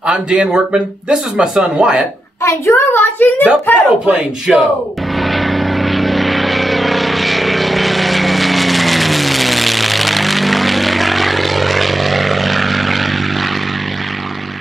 I'm Dan Workman. This is my son Wyatt. And you're watching the, The Pedal Plane Show.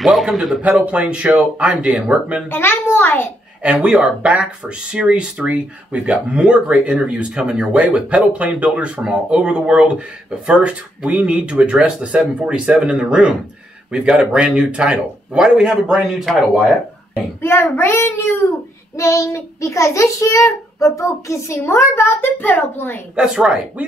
Welcome to the Pedal Plane Show. I'm Dan Workman. And I'm Wyatt. And we are back for Series 3. We've got more great interviews coming your way with pedal plane builders from all over the world. But first, we need to address the 747 in the room. We've got a brand new title. Why do we have a brand new title, Wyatt? We have a brand new name because this year we're focusing more about the pedal plane. That's right. We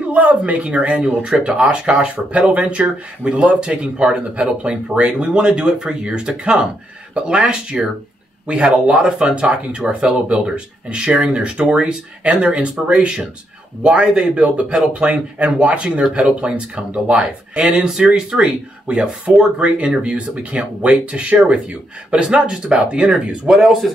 love making our annual trip to Oshkosh for Pedal Venture, and we love taking part in the Pedal Plane Parade, and we want to do it for years to come. But last year, we had a lot of fun talking to our fellow builders and sharing their stories and their inspirations, why they build the pedal plane, and watching their pedal planes come to life. And in Series 3, we have four great interviews that we can't wait to share with you. But it's not just about the interviews. What else is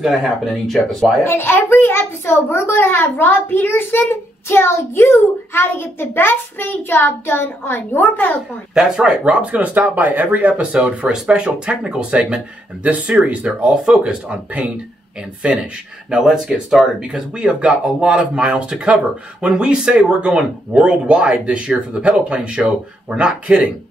going to happen in each episode? Wyatt? In every episode, we're going to have Rob Peterson tell you how to get the best paint job done on your pedal plane. That's right. Rob's going to stop by every episode for a special technical segment. And this series, they're all focused on paint and finish. Now let's get started because we have got a lot of miles to cover. When we say we're going worldwide this year for the Pedal Plane Show, we're not kidding.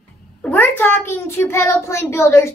We're talking to pedal plane builders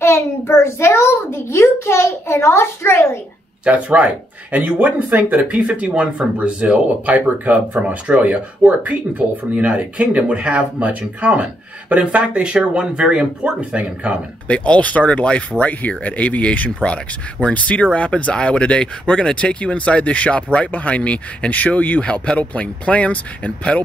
in Brazil, the UK, and Australia. That's right. And you wouldn't think that a P51 from Brazil, a Piper Cub from Australia, or a Pete and from the United Kingdom would have much in common. But in fact, they share one very important thing in common. They all started life right here at Aviation Products. We're in Cedar Rapids, Iowa today. We're going to take you inside this shop right behind me and show you how pedal plane plans and pedal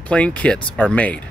plane kits are made.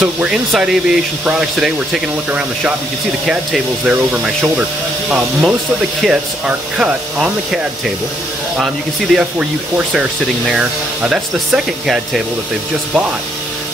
So we're inside Aviation Products today. We're taking a look around the shop. You can see the CAD tables there over my shoulder. Uh, most of the kits are cut on the CAD table. Um, you can see the F4U Corsair sitting there. Uh, that's the second CAD table that they've just bought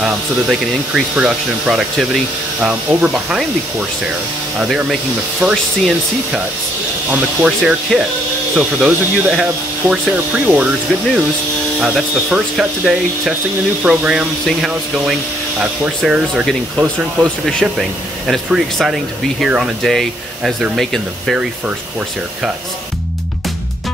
um, so that they can increase production and productivity. Um, over behind the Corsair, uh, they are making the first CNC cuts on the Corsair kit. So for those of you that have Corsair pre-orders, good news. Uh, that's the first cut today, testing the new program, seeing how it's going. Uh, Corsairs are getting closer and closer to shipping, and it's pretty exciting to be here on a day as they're making the very first Corsair cuts.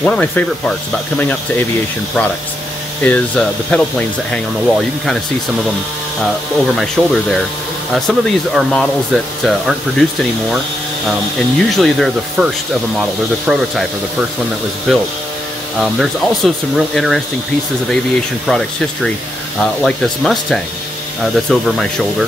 One of my favorite parts about coming up to aviation products is uh, the pedal planes that hang on the wall. You can kind of see some of them uh, over my shoulder there. Uh, some of these are models that uh, aren't produced anymore, um, and usually they're the first of a model. They're the prototype or the first one that was built. Um, there's also some real interesting pieces of aviation products history, uh, like this Mustang uh, that's over my shoulder.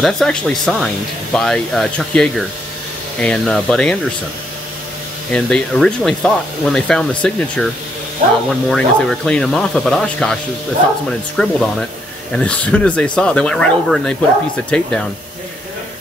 that's actually signed by Chuck Yeager and Bud Anderson. And they originally thought when they found the signature uh, one morning as they were cleaning them off up at Oshkosh, they thought someone had scribbled on it. And as soon as they saw it, they went right over and they put a piece of tape down.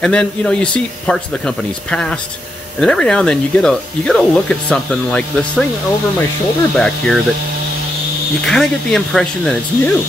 And then you know you see parts of the company's past, and then every now and then you get a you get a look at something like this thing over my shoulder back here that you kind of get the impression that it's new.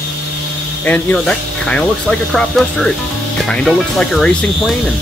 And you know that kind of looks like a crop duster. It kind of looks like a racing plane, and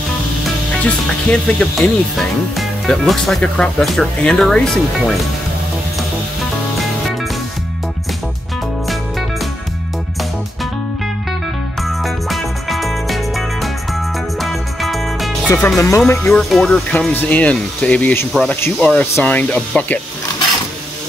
I just I can't think of anything that looks like a crop duster and a racing plane. So from the moment your order comes in to Aviation Products, you are assigned a bucket.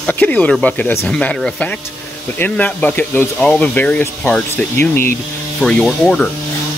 A kitty litter bucket, as a matter of fact. But in that bucket goes all the various parts that you need for your order.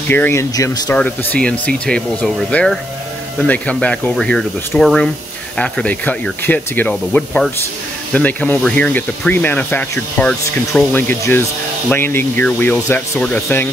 Gary and Jim start at the CNC tables over there. Then they come back over here to the storeroom after they cut your kit to get all the wood parts. Then they come over here and get the pre-manufactured parts, control linkages, landing gear wheels, that sort of thing.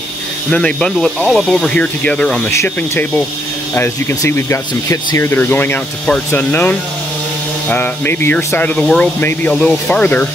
And then they bundle it all up over here together on the shipping table. As you can see, we've got some kits here that are going out to parts unknown. Uh, maybe your side of the world, maybe a little farther.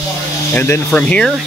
And then from here,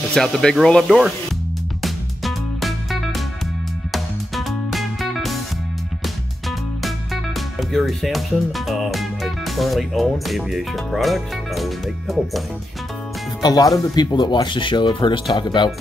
It's out the big roll-up door. I'm Gary Sampson. Um, I currently own Aviation Products. Uh, we make pedal planes. A lot of the people that watch the show have heard us talk about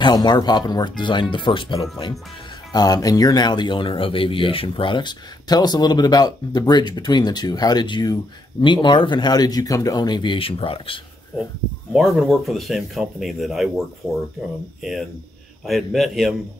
how Marv Hoppenworth designed the first pedal plane. Um, and you're now the owner of Aviation yeah. Products. Tell us a little bit about the bridge between the two. How did you meet okay. Marv, and how did you come to own Aviation Products? Well, Marvin worked for the same company that I work for, um, and I had met him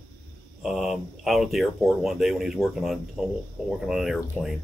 um, out at the airport one day when he was working on working on an airplane.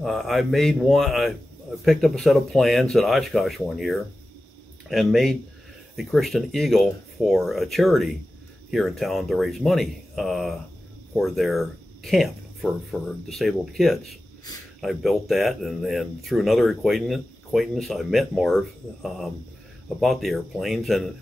Uh, I made one. I, I, picked up a set of plans at Oshkosh one year, and made a Christen Eagle for a charity here in town to raise money uh, for their camp for, for disabled kids. I built that, and, and through another acquaintance, acquaintance I met Marv um, about the airplanes, and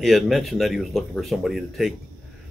he had mentioned that he was looking for somebody to take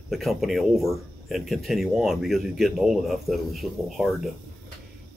the company over and continue on because he's getting old enough that it was a little hard to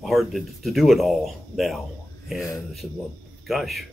hard to, to do it all now. And I said, well, gosh,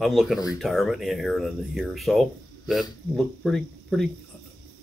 I'm looking at retirement here in a year or so. That looked pretty pretty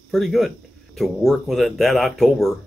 pretty good to work with it. That October,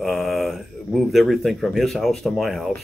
uh, moved everything from his house to my house.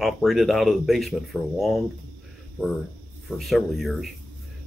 Operated out of the basement for a long, for for several years.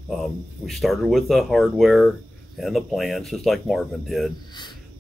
Um, we started with the hardware and the plans, just like Marvin did.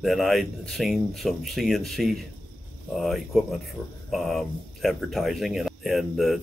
Then I'd seen some CNC uh, equipment for um, advertising, and and uh,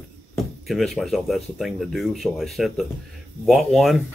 convinced myself that's the thing to do. So I sent the bought one,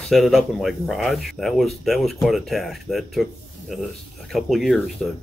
set it up in my garage. That was that was quite a task. That took uh, a couple years to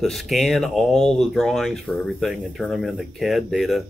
to scan all the drawings for everything and turn them into CAD data.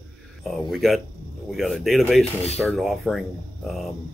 Uh, we got we got a database and we started offering um,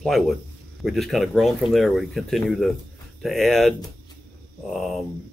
plywood. We just kind of grown from there. We continue to to add um,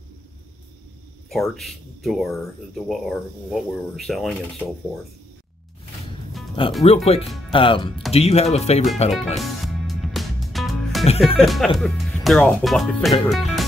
parts to our to our what we were selling and so forth. Uh, real quick, um, do you have a favorite pedal plane? They're all my favorite.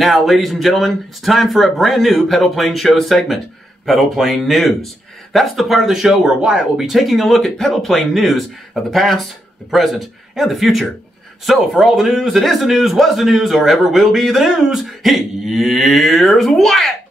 Now, ladies and gentlemen, it's time for a brand new Pedal Plane Show segment, Pedal Plane News. That's the part of the show where Wyatt will be taking a look at pedal plane news of the past, the present, and the future. So, for all the news that is the news, was the news, or ever will be the news, here's Wyatt!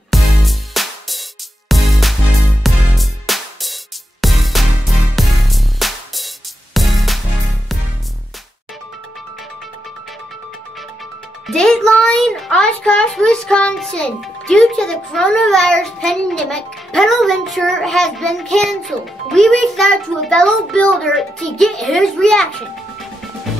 Dateline, Oshkosh, Wisconsin. Due to the coronavirus pandemic, Pedal Venture has been canceled. We reached out to a fellow builder to get his reaction.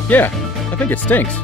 Yeah, I think it stinks.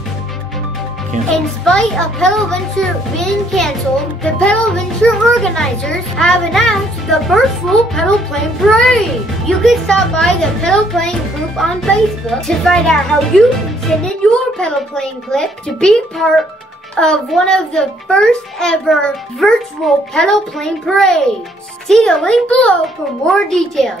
In spite of Pedal Venture being canceled, the Pedal Venture organizers have announced the virtual Pedal Plane Parade. You can stop by the Pedal Plane group on Facebook to find out how you can send in your pedal plane clip to be part of one of the first ever virtual pedal plane parades. See the link below for more details.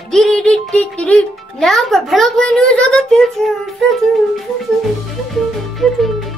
Now for pedal plane news of the future.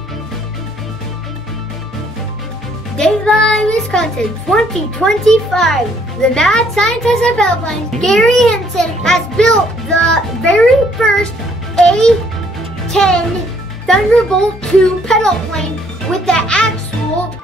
Dateline, Wisconsin, 2025. The mad scientist of airplanes, Gary Henson, has built the very first A-10 Thunderbolt 2 pedal plane with the actual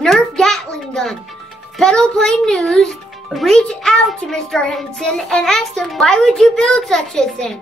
Nerf Gatling gun. Pedal Plane News reached out to Mr. Henson and asked him, why would you build such a thing?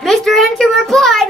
Mr. Henson replied,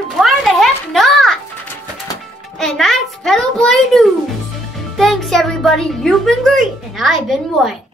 everybody. You've been great, and I've been Wyatt.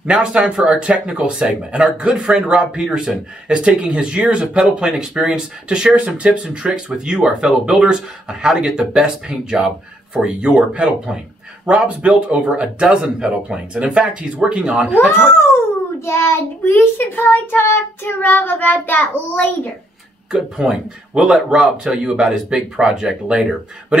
Now it's time for our technical segment, and our good friend Rob Peterson is taking his years of pedal plane experience to share some tips and tricks with you, our fellow builders, on how to get the best paint job for your pedal plane. Rob's built over a dozen pedal planes, and in fact, he's working on. Whoa! Dad. We should probably talk to Rob about that later. Good point. We'll let Rob tell you about his big project later. But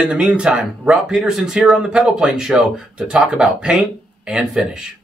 in the meantime, Rob Peterson's here on the Pedal Plane Show to talk about paint and finish.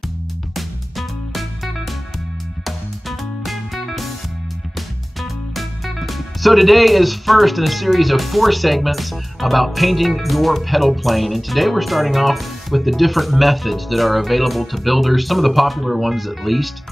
So today is first in a series of four segments about painting your pedal plane. And today we're starting off with the different methods that are available to builders, some of the popular ones at least.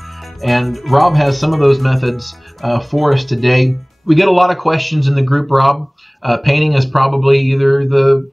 And Rob has some of those methods uh, for us today. We get a lot of questions in the group, Rob. Uh, painting is probably either the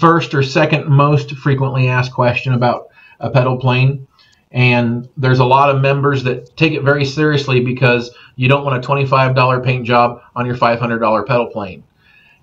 first or second most frequently asked question about a pedal plane. And there's a lot of members that take it very seriously because you don't want a $25 paint job on your $500 pedal plane.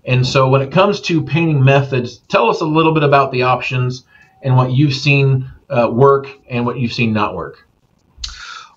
And so when it comes to painting methods, tell us a little bit about the options and what you've seen uh, work and what you've seen not work.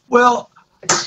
Well,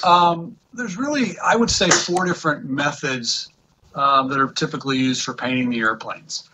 um, there's really, I would say, four different methods um, that are typically used for painting the airplanes.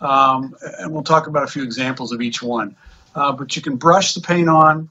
Um, and we'll talk about a few examples of each one. Uh, but you can brush the paint on,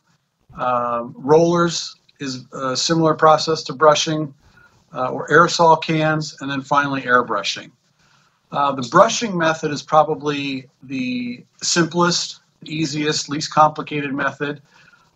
uh, rollers is a similar process to brushing, uh, or aerosol cans, and then finally airbrushing. Uh, the brushing method is probably the simplest, easiest, least complicated method.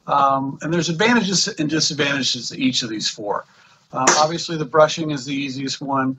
Um, and there's advantages and disadvantages to each of these four. Uh, obviously, the brushing is the easiest one,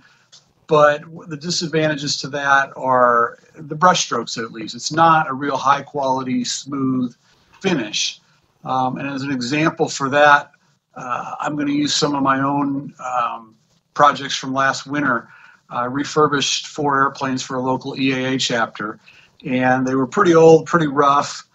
but the disadvantages to that are the brush strokes it leaves. It's not a real high quality, smooth finish. Um, and as an example for that, uh, I'm going to use some of my own um, projects from last winter. I refurbished four airplanes for a local EAA chapter, and they were pretty old, pretty rough,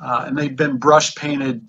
uh, and they'd been brush painted.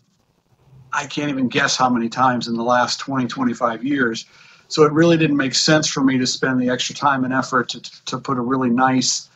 I can't even guess how many times in the last 20, 25 years. So it really didn't make sense for me to spend the extra time and effort to, to put a really nice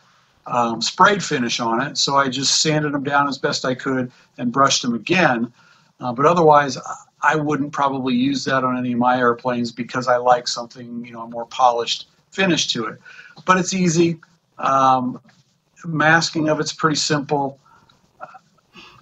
um, sprayed finish on it. So I just sanded them down as best I could and brushed them again. Uh, but otherwise, I wouldn't probably use that on any of my airplanes because I like something, you know, a more polished finish to it. But it's easy. Um, masking of it's pretty simple, uh,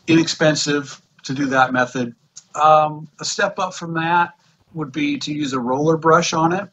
inexpensive to do that method. Um, a step up from that would be to use a roller brush on it.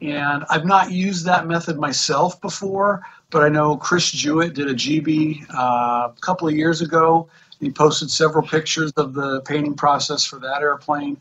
And I've not used that method myself before, but I know Chris Jewett did a Gee Bee uh, a couple of years ago. He posted several pictures of the painting process for that airplane.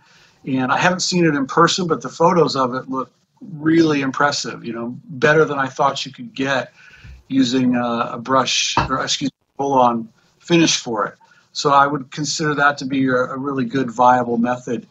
And I haven't seen it in person, but the photos of it look really impressive, you know, better than I thought you could get using a, a brush, or excuse me, roll-on finish for it. So I would consider that to be a, a really good, viable method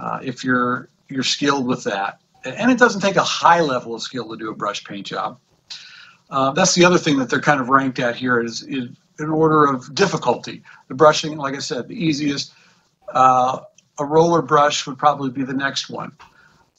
uh, if you're you're skilled with that. And it doesn't take a high level of skill to do a brush paint job. Uh, that's the other thing that they're kind of ranked at here is, in order of difficulty. The brushing, like I said, the easiest. Uh, a roller brush would probably be the next one.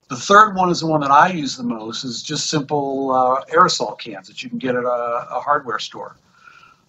The third one is the one that I use the most, is just simple uh, aerosol cans that you can get at a, a hardware store.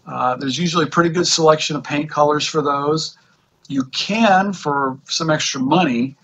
Uh, there's usually a pretty good selection of paint colors for those. You can, for some extra money,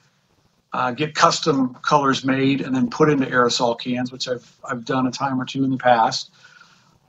uh, get custom colors made and then put into aerosol cans, which I've, I've done a time or two in the past.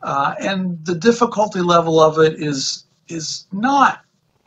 Uh, and the difficulty level of it is, is not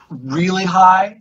really high,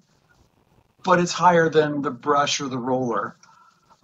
but it's higher than the brush or the roller.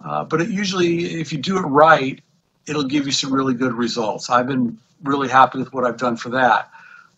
Uh, but it usually, if you do it right, it'll give you some really good results. I've been really happy with what I've done for that.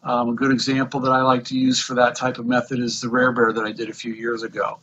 Um, a good example that I like to use for that type of method is the Rare Bear that I did a few years ago.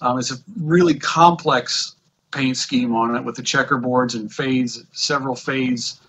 Um, it's a really complex paint scheme on it with the checkerboards and fades, several fades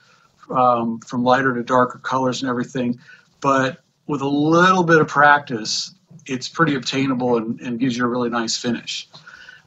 um, from lighter to darker colors and everything. But with a little bit of practice, it's pretty obtainable and, and gives you a really nice finish.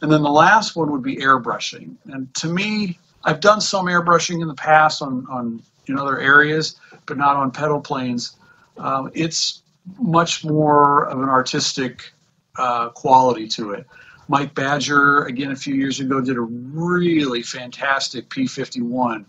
And then the last one would be airbrushing. And to me, I've done some airbrushing in the past on, on in other areas, but not on pedal planes. Um, it's much more of an artistic uh, quality to it. Mike Badger, again, a few years ago, did a really fantastic P51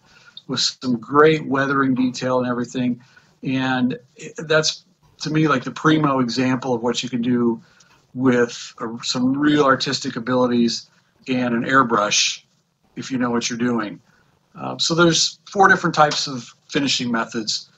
with some great weathering detail and everything. And that's, to me, like the primo example of what you can do with a, some real artistic abilities and an airbrush if you know what you're doing. Uh, so there's four different types of finishing methods.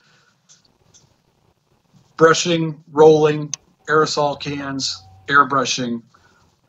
Brushing, rolling, aerosol cans, airbrushing,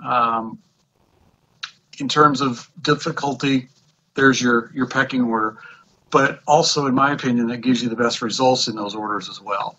Um, in terms of difficulty, there's your, your pecking order. But also, in my opinion, that gives you the best results in those orders as well.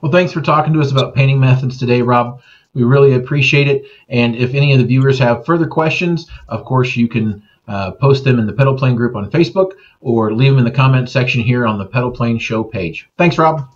Well, thanks for talking to us about painting methods today, Rob. We really appreciate it. And if any of the viewers have further questions, of course, you can uh, post them in the Pedal Plane group on Facebook or leave them in the comment section here on the Pedal Plane Show page. Thanks, Rob.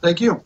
Thank you.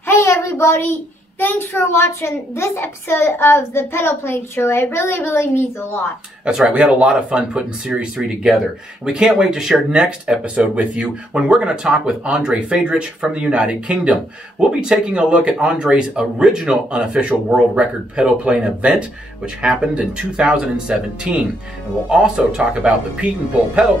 Hey everybody! Thanks for watching this episode of the Pedal Plane Show. It really, really means a lot. That's right. We had a lot of fun putting Series 3 together. We can't wait to share next episode with you when we're going to talk with Andre Fadrich from the United Kingdom. We'll be taking a look at Andre's original unofficial world record pedal plane event, which happened in 2017. And we'll also talk about the Pietenpol pedal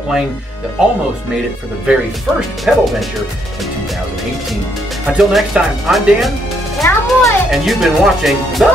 plane that almost made it for the very first pedal venture in 2018. Until next time, I'm Dan. And And you've been watching The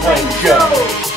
Plane Show.